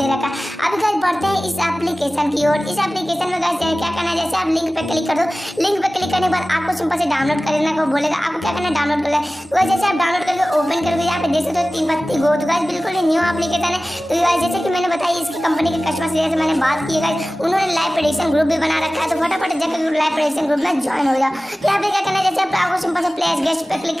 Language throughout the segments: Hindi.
दे रखा अभी गाइस बढ़ते हैं इस एप्लीकेशन की ओर। इस एप्लीकेशन में गाइस क्या करना है, जैसे आप लिंक पे क्लिक कर दो लिंक पे क्लिक करने के बाद आपको सिंपल से डाउनलोड करने को बोलेगा, आपको क्या करना है डाउनलोड कर ले तो जैसे आप डाउनलोड करके ओपन करोगे, यहाँ पे देख सकते हो तीन पत्ती गो तो गाइस बिल्कुल ही न्यू एप्लीकेशन है। तो गाइस जैसे कि मैंने बताया, इसकी कंपनी के कस्टमर से मैंने बात की गाइस उन्होंने लाइव प्रेडिक्शन ग्रुप भी बना रखा है। तो फटाफट जाकर लाइव प्रेडिक्शन ग्रुप में ज्वाइन हो जाओ। तो यहाँ पे क्या करना है, जैसे आपको सिंपल से प्लेस गेस्ट पे क्लिक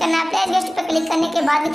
करना है। प्लेस गेस्ट पे क्लिक करने के बाद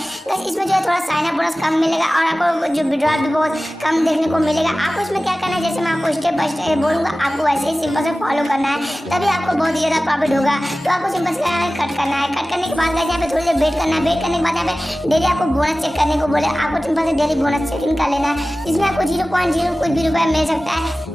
इसमें जो है थोड़ा साइन अप बोनस कम मिलेगा और आपको जो विड्रॉल भी बहुत कम देखने को मिलेगा। आपको इसमें क्या करना है? जैसे मैं आपको स्टेप बाई स्टेप बोलूँगा, आपको वैसे ही सिंपल से फॉलो करना है। तभी आपको बहुत ज़्यादा प्रॉफिट होगा। तो आपको सिंपल से कट करना है। कट करने के बाद यहाँ पे थोड़ी देर वेट करना है। वेट करने के बाद यहाँ पे डेली आपको बोनस चेक करने को बोले। आपको सिंपल से डेली बोनस चेकिंग कर लेना है। इसमें आपको ज़ीरो पॉइंट ज़ीरो कुछ भी रुपया मिल सकता है।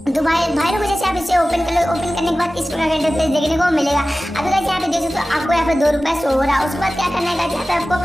तो भाई भाई लोग, जैसे आप इसे ओपन कर लो ओपन करने के बाद इस प्रकार का इंटरफेस देखने को मिलेगा। अभी गाइस यहाँ पे देख सकते हो, आपको यहाँ पे दो रुपए शो हो रहा है। उसके बाद क्या करना है यहाँ पे आपको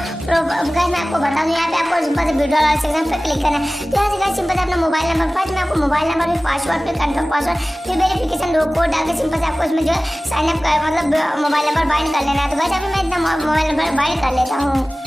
गाइस मैं आपको बता दूँ, यहाँ पे आपको सिंपल से वाले सेक्शन पे क्लिक करना है। तो यहाँ से सिंपल से अपना मोबाइल नंबर फ़र्स्ट मैं आपको मोबाइल नंबर भी पासवर्ड फिर कंफर्म पासवर्ड फिर वेरिफिकेशन कोड डाल के सिंपल से आपको इसमें जो है साइन अप कर मतलब मोबाइल नंबर बाइंड कर लेना है। तो गाइस अभी मैं इतना मोबाइल नंबर बाइंड कर लेता हूँ।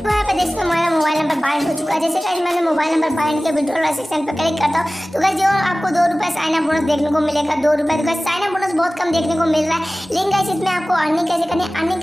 तो यहाँ पे देखिए हमारा मोबाइल नंबर बाइंड हो चुका है। जैसे गाइस मैंने मोबाइल नंबर बाइंड के विड्रॉल सेक्शन पर क्लिक करता हूँ तो गाइस जो आपको दो रुपये साइन अप बोनस देखने को मिलेगा, दो रुपए तो गाइस साइन अप बोनस बहुत कम देखने को मिल रहा है। लेकिन गाइस इसमें आपको अर्निंग कैसे करनी अर्निंग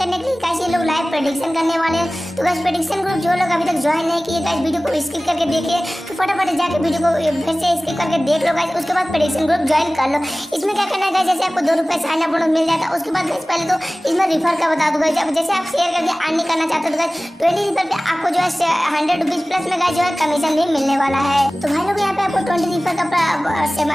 प्रेडिक्शन करने वाले हैं। तो गाइस प्रेडिक्शन ग्रुप जो लोग अभी तक ज्वाइन नहीं किए गाइस वीडियो को स्किप करके देखिए। तो फटाफट जाके वीडियो को फिर से स्किप करके देख लो गाइस उसके बाद प्रेडिक्शन ग्रुप ज्वाइन कर लो। इसमें क्या करना है जैसे आपको दो रुपए साइन अप बोनस मिल जाता है उसके बाद गाइस पहले तो इसमें रिफर का बता दूँगा जैसे आप शेयर करके अर्निंग करना चाहते हो तो गाइस ट्वेंटी रिफर पे आपको जो है हंड्रेड रुपीज़ प्लस में गाइस जो है कमीशन भी मिलने वाला है। तो भाई लोग, यहाँ पे आपको ट्वेंटी रिफर का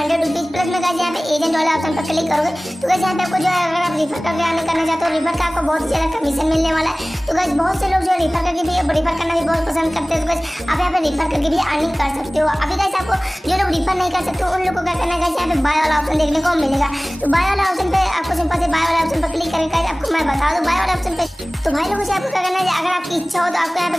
हंड्रेड रुपीज़ प्लस में गाइस यहाँ पे एजेंट वाले ऑप्शन पर क्लिक करोगे। तो गाइस यहाँ पे आपको जो है, अगर आप रिफर करके आने करना चाहते हो रिफर का आपको बहुत ज़्यादा कमीशन मिलने वाला है। तो गाइस बहुत से लोग जो है रिफर करके भी रिफर करना भी बहुत पसंद करते हैं। तो आप यहाँ पे रिफर करके भी अर्निंग कर सकते हो। अभी गाइस आपको जो लोग रिफर नहीं कर सकते उन लोगों को क्या करना है यहाँ पे बाय वाला ऑप्शन देखने को मिलेगा। तो बाय वाला ऑप्शन पे आपको सिंपल से बाय वाला ऑप्शन पर क्लिक करके आपको मैं बता दूँ बाय वाला ऑप्शन पे तो भाई लोगों से आपको क्या करना है, अगर आपकी इच्छा हो तो आपको यहाँ पे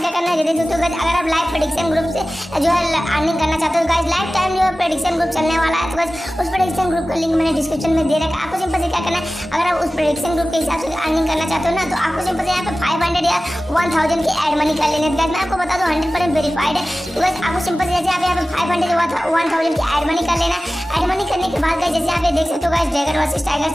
क्या करना है, जैसे दोस्तों अगर आप लाइव प्रेडिक्शन ग्रुप से जो है अर्निंग करना चाहते हो गाइस लाइफ टाइम जो है प्रेडिक्शन ग्रुप चलने वाला है। तो बस उस प्रेडिक्शन ग्रुप का लिंक मैंने डिस्क्रिप्शन में दे रखा है। आपको सिंपल से क्या करना है, अगर आप उस प्रेडिक्शन ग्रुप के हिसाब से अर्निंग करना चाहते हो ना तो आपको सिंपल से यहाँ पे फाइव हंड्रेड या वन थाउज़ेंड की एड मनी कर लेने। मैं आपको बता दूँ हंड्रेड परसेंट वेरीफाइड है। बस आपको सिंपल जैसे आप यहाँ पे फाइव हंड्रेड वन थाउज़ेंड की एड मनी कर लेना एड मनी करने के बाद जैसे आप देख सकते हो guys dragon versus tiger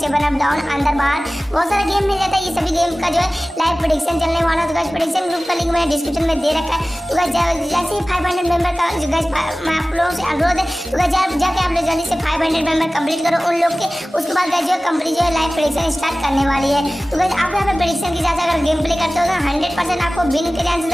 seven up down अंदर बाहर बहुत सारा गेम मिल जाता है, ये सभी गेम का जो है लाइव प्रोडिक्शन चलने वाला तो गाइस प्रोडिक्शन ग्रुप का लिंक मैंने डिस्क्रिप्शन में दे रखा है। तो गाइस जैसे ही 500 मेंबर का जो गाइस मैं आप लोगों से अनुरोध है तो गाइस जाके आप लोग जल्दी से 500 मेंबर कंप्लीट करो उन लोग के, उसके बाद गाइस जो है कंपनी जो है लाइव प्रोडिक्शन स्टार्ट करने वाली है। तो गाइस आप यहाँ पे प्रोडिक्शन की जैसे अगर गेम प्ले करते हो तो हंड्रेड परसेंट आपको बिन के चांस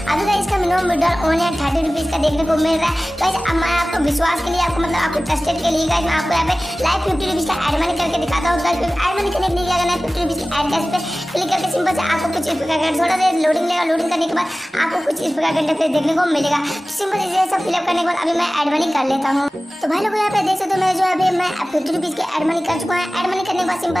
अभी गाइस इसका minimum withdrawal only thirty rupees का देखने को मिल रहा है। गाइस अब मैं आपको विश्वास के लिए, आपको मतलब आपको ट्रस्टेड के लिए गाइस मैं आपको यहाँ पे लाइव फिफ्टी रुपीज़ का एड मनी करके दिखाता हूँ। गाइस एड करने के लिए क्या करना है फिफ्टी रुपीज़ की एड पे। क्लिक करके सिंपल से आपको कुछ इस प्रकार थोड़ा देर लोडिंग लेगा। लोडिंग करने के बाद आपको कुछ इस प्रकार का देखने को मिलेगा। सिंपल इसे सब फिलअप करने के बाद अभी मैं एड मनी कर लेता हूँ। तो भाई लोग, यहाँ पे देख सकते हो मैं जो अभी मैं फिफ्टी रुपीज़ की एड मनी कर चुका हूँ। एड मनी करने के बाद सिंपल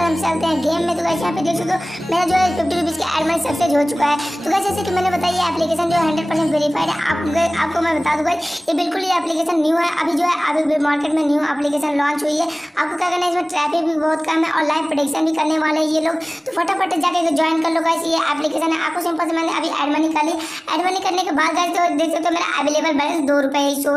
हम चलते हैं गेम में। तो गाइस यहाँ पे देख सकते हो मेरा जो है फिफ्टी रुपीज़ की एड मनी सक्सेस हो चुका है। तो गाइस जैसे कि मैंने बताया, ये एप्लीकेशन जो है हंड्रेड परसेंट वेरीफाइड है। आप आपको मैं बता दूँ गाइस ये बिल्कुल ये एप्लीकेशन न्यू है। अभी जो है, अभी मार्केट में न्यू एप्लीकेशन लॉन्च हुई है। आपको क्या करना है, इसमें ट्रैफ़िक भी बहुत कम है और लाइव प्रोडिक्शन भी करने वाले हैं ये लोग। तो फटाफट जाके ज्वाइन कर लो गाइस ये एप्लीकेशन है। आपको सिंपल से मैंने अभी एड मनी कर ली। एड मनी करने के बाद गाइस तो देख सकते हो मेरा अवेलेबल बैलेंस दो रुपये ही शो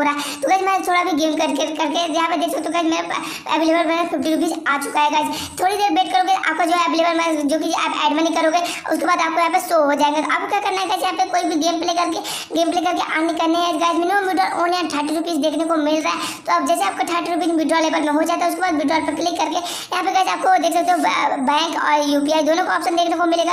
रहा है। तो गाइस मैं थोड़ा भी गेम करके करके यहाँ पे देख सकते हो गाइस मेरा अवेलेबल बैलेंस फिफ्टी रुपीज़ आ चुका है गाइस थोड़ी देर वेट करोगे, आपका जो है अवेलेबल बैलेंस जो कि आप एड मनी करोगे, उसके बाद आपको पे शो हो जाएगा। आपको क्या करना है गाइस यहाँ पे कोई भी गेम प्ले करके गेम प्ले करके अर्न करने हैं। Guys minimum withdrawal only thirty rupees देखने को मिल रहा है। तो अब जैसे आपको थर्टी रुपीज़ विड्रॉल लेवल में हो जाता है, उसके बाद विड्रॉल पर क्लिक करके, यहाँ पे गाइस आपको देख सकते हो बैंक और यूपीआई दोनों का ऑप्शन देखने को मिलेगा।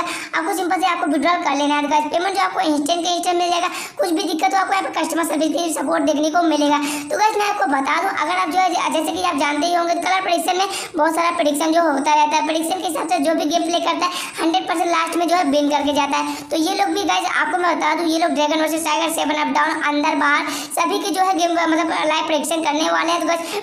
आपको सिंपल से आपको विड्रॉल कर लेना है। गाइस पेमेंट जो आपको इंस्टेंट के इंस्टेंट मिल जाएगा। कुछ भी दिक्कत हो, आपको यहाँ पे कस्टमर सर्विस की सपोर्ट देखने को मिलेगा। तो गाइस मैं आपको बता दूँ, अगर आप जो है, जैसे कि आप जानते ही होंगे कलर प्रोडिक्शन में बहुत सारा प्रोडिक्शन जो होता रहता है। प्रोडिक्शन के हिसाब से जो भी गेम प्ले करता है हंड्रेड लास्ट में जो है बिन करके जाता है। तो ये लोग भी गाइस आपको मैं बता दूँ, ये लोग dragon versus tiger seven up down अंदर बाहर, सभी के जो है गेम मतलब लाइव प्रोडिक्शन करने वाले हैं। तो गाइस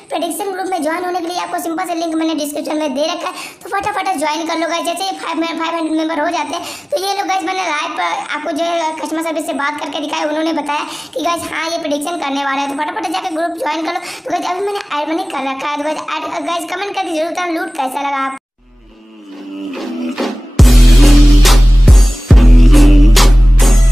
प्रोडिक्शन ग्रुप में ज्वाइन होने के लिए आपको सिंपल से लिंक मैंने डिस्क्रिप्शन में दे रखा है। तो फटाफट ज्वाइन कर लो गाइस जैसे फाइव फाइव हंड्रेड मेंबर हो जाते हैं। तो ये लोग गाइस मैंने लाइव आपको जो है कस्टमर सर्विस से बात करके दिखाया, उन्होंने बताया कि गाइस हाँ ये प्रोडिक्शन करने वाला है। तो फटाफट जाकर ग्रुप ज्वाइन कर लो। तो गाइस अभी मैंने एड मनी कर रखा है। तो गाइस कमेंट करके ज़रूर लूट कैसा लगा आप।